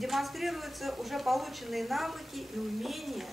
демонстрируются уже полученные навыки и умения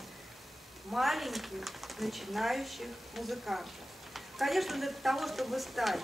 маленьких начинающих музыкантов. Конечно, для того, чтобы стать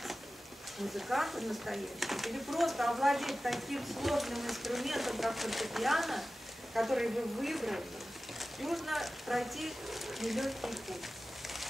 музыкантом настоящим или просто овладеть таким сложным инструментом, как фортепиано, который вы выбрали, нужно пройти нелегкий путь.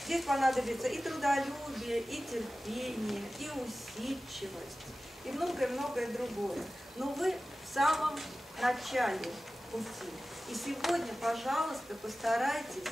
Здесь понадобится и трудолюбие, и терпение, и усидчивость, и многое-многое другое. Но вы в самом начале пути. И сегодня, пожалуйста, постарайтесь,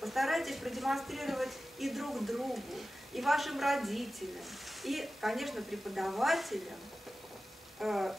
постарайтесь продемонстрировать и друг другу, и вашим родителям, и, конечно, преподавателям, э,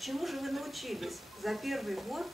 чему же вы научились за первый год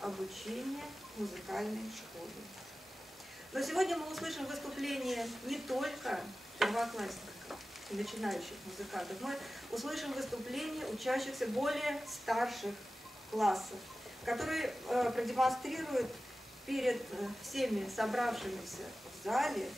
обучения в музыкальной школе. Но сегодня мы услышим выступление не только первоклассников и начинающих музыкантов, мы услышим выступление учащихся более старших классов, которые э, продемонстрируют перед э, всеми собравшимися в зале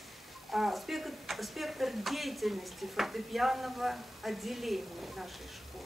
э, спектр, спектр деятельности фортепианного отделения нашей школы.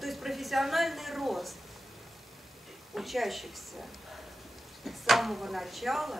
То есть профессиональный рост учащихся с самого начала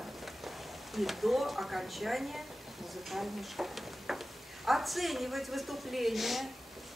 и до окончания музыкальной школы. Оценивать выступления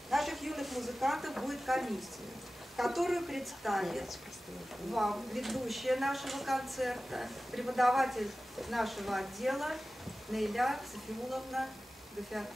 наших юных музыкантов будет комиссия которую представит вам ведущая нашего концерта, преподаватель нашего отдела Нейля Софиуловна Гафиатулина.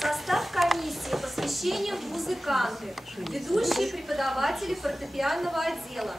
Состав комиссии посвящения в музыканты. Ведущие преподаватели фортепианного отдела.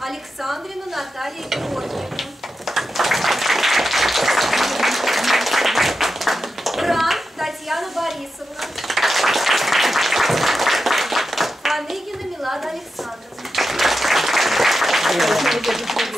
Александрина Наталья Георгиевна.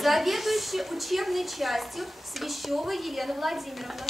Заведующая учебной частью Свящева Елена Владимировна.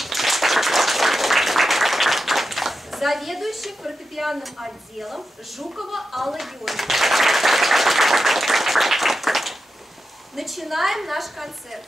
Заведующая фортепианным отделом Жукова Алла Георгиевна. Начинаем наш концерт.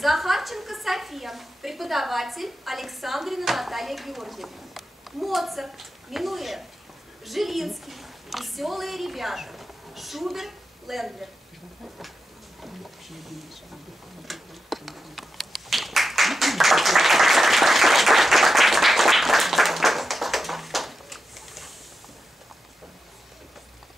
Захарченко София, преподаватель Александрина Наталья Георгиевна. Моцарт, Минуэ,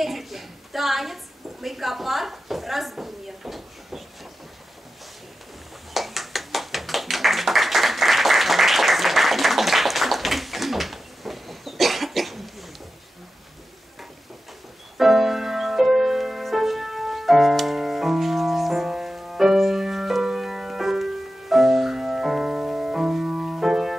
Педики, Танец, Мейкопарк, Раздумье.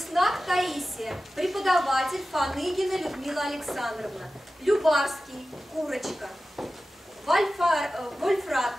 Руснак Таисия, преподаватель Фаныгина Людмила Александровна, Любарский, Курочка, э, Вольфрат,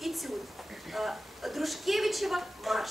Этюд, э, Дружкевичева, Марш.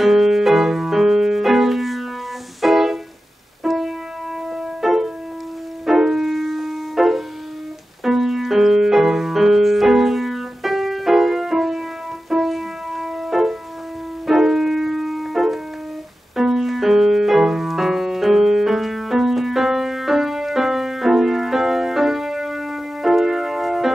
Música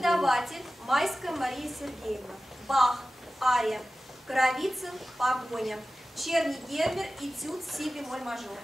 Преподаватель Майская Мария Сергеевна. Бах, ария. Коровицын, погоня. Черни Гербер, этюд, си бемоль мажор.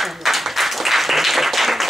Браво!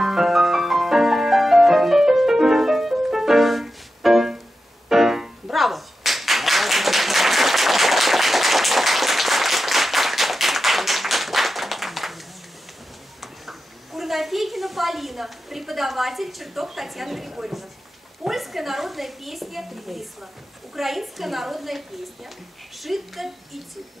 «Шитка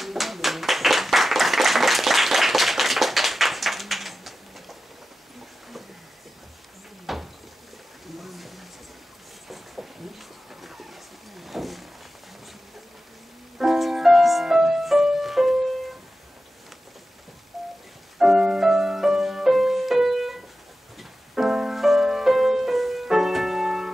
и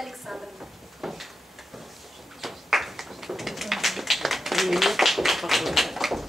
Александровны. Привет. Спокойно. Привет,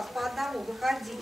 вас по одному выходить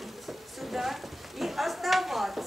сюда и оставаться,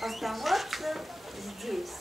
оставаться здесь.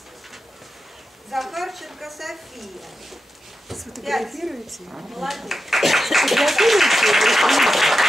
Захарченко София. Сфотографируете? Молодец. Сфотографируете?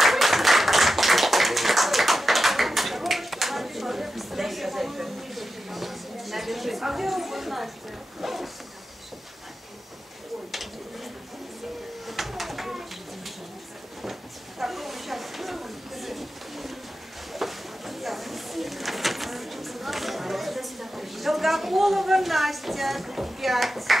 Grazie.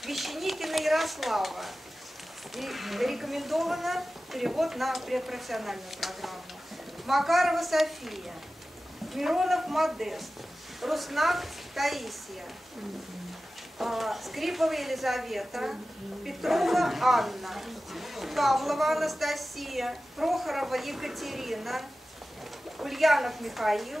Михаил,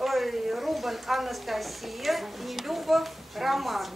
ой, Рубан Анастасия, Нелюбов Роман.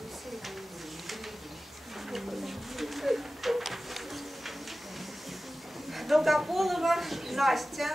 Долгополова Настя.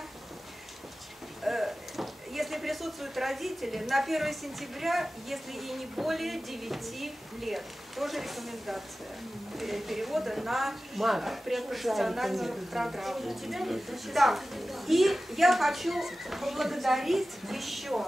Присутствуют родители, на 1 сентября, если ей не более 9 лет. Тоже рекомендация перевода на предпрофессиональную программу. Так, и я хочу поблагодарить еще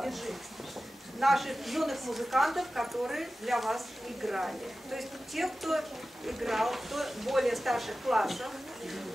наших юных музыкантов, которые для вас играли. То есть те, кто играл, кто более старших классов,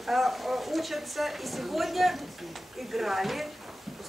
э, э, учатся и сегодня играли,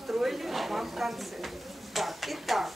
устроили вам концерт. Так, итак,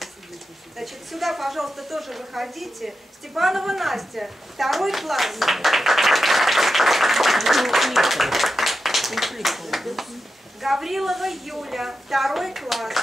значит, сюда, пожалуйста, тоже выходите. Степанова Настя, второй класс. Гаврилова Юля, второй класс.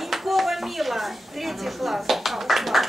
Янькова Мила, третий класс. А, ушла.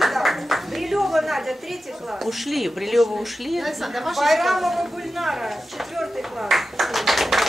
Да. Брилева Надя, третий класс. Ушли, Брилева ушли. Байрамова Гульнара, четвертый класс.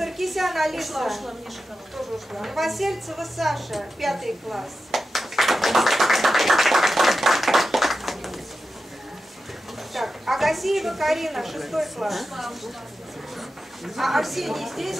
Саркисян Алиса, тоже ушла. Новосельцева Саша, пятый класс. Так, Агасиева Карина, шестой класс. А Арсений здесь?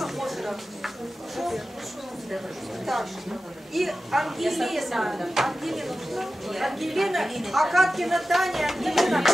Так. И Ангелина. Ангелина ушла? Ангелина. Акаткина Таня. Ангелина.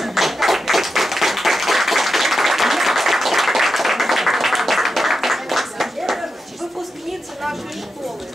Это выпускница нашей школы.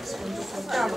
Так.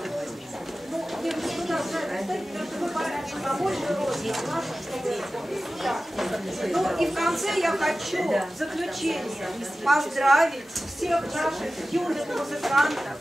Ну, не сюда, встать, потому что вы побольше роста. Так. Ну и в конце я хочу в заключение поздравить всех наших юных музыкантов,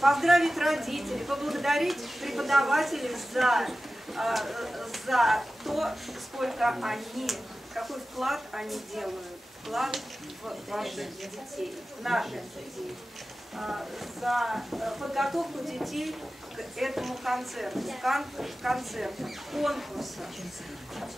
поздравить родителей, поблагодарить преподавателей за, э, за то, сколько они, какой вклад они делают, вклад в ваших детей, в наших детей за э, подготовку детей к этому концерту, кон- концерту, конкурсу.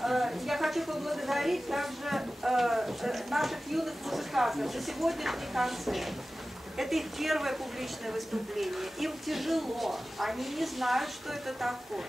Э, Я хочу поблагодарить также э, э, наших юных музыкантов за сегодняшний концерт. Это их первое публичное выступление. Им тяжело, они не знают, что это такое.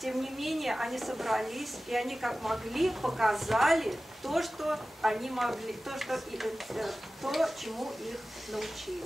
Тем не менее, они собрались, и они как могли показали то, что они могли, то, что, э, то чему их научили.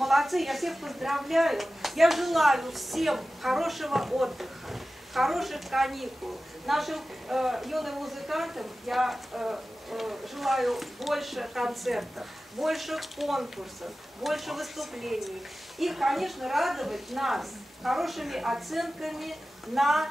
Молодцы, я всех поздравляю. Я желаю всем хорошего отдыха, хороших каникул. Нашим э, юным музыкантам я э, э, желаю больше концертов, больше конкурсов, больше выступлений. И, конечно, радовать нас хорошими оценками на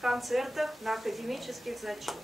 концертах, на академических зачетах.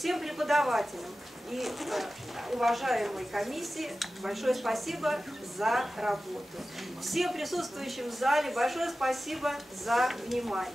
Всем преподавателям и э, уважаемой комиссии большое спасибо за работу. Всем присутствующим в зале большое спасибо за внимание.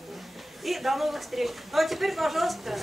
И до новых встреч. Ну а теперь, пожалуйста,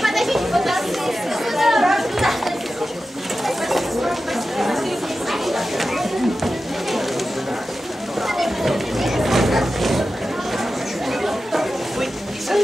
Подождите, подождите, она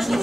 же не